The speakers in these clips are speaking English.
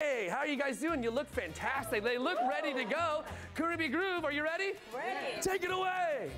Hey, how are you guys doing? You look fantastic. They look ready to go. Caribbean Groove, are you ready? Ready. Take it away.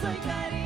Soy Caribe,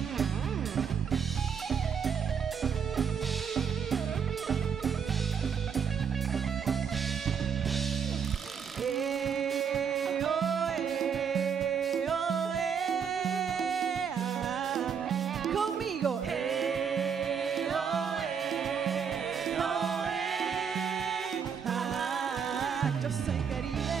Yo soy Caribe,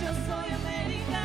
yo soy América.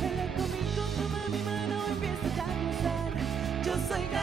Baila conmigo, toma mi mano, empieza a gozar. Yo soy Caribe,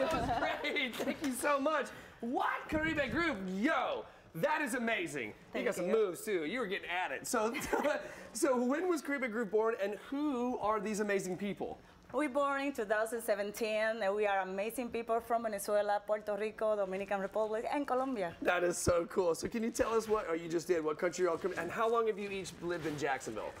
That was great. Thank you so much. What? Caribe Groove? Yo. That is amazing. Thank you got some you. moves too. You were getting at it. So, so when was Caribe Groove born, and who are these amazing people? We born in 2017 and we are amazing people from Venezuela, Puerto Rico, Dominican Republic, and Colombia. That is so cool. So can you tell us what? Oh, you just did. What country you're all coming? And how long have you each lived in Jacksonville?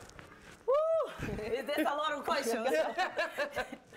Woo! There's a lot of questions.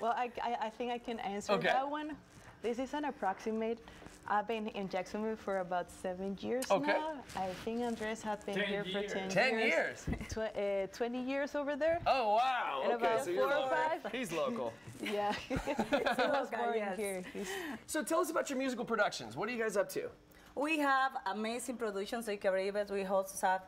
Well, I, I, I think I can answer Okay. that one. This is an approximate. I've been in Jacksonville for about seven years Okay. now. I think Andres has been Ten here for years. 10, 10 years. Tw- uh, 20 years over there. Oh wow. And okay, about so you're four or local. five. He's local. Yeah. he was born yes. here. He's- So tell us about your musical productions. What are you guys up to? We have amazing productions in Caribe. We also have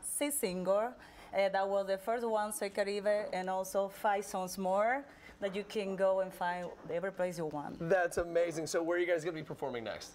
six singers. Uh, that was the first one, Soy Caribe, and also five songs more that you can go and find every place you want. That's amazing. So where are you guys going to be performing next?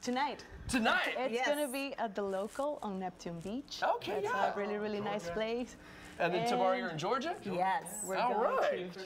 Tonight. Tonight. It's Yes. gonna be at the local on Neptune Beach. Okay, That's yeah. a really, really nice place. and then tomorrow you're in Georgia? Yes. We're All going right. to.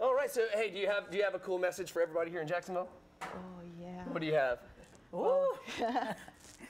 All right. So hey, do you have do you have a cool message for everybody here in Jacksonville? Oh yeah. What do you have?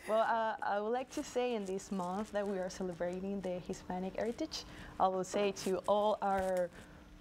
Well, uh, I would like to say in this month that we are celebrating the Hispanic heritage, I will say to all our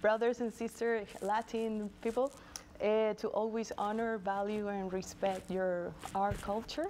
brothers and sisters, Latin people, uh, to always honor, value, and respect your our culture,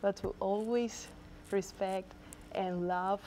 but to always respect and love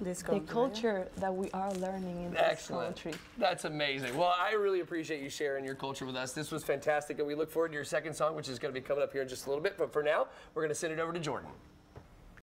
This the country. culture that we are learning in this country. That's amazing. Well, I really appreciate you sharing your culture with us. This was fantastic, and we look forward to your second song, which is going to be coming up here in just a little bit. But for now, we're going to send it over to Jordan.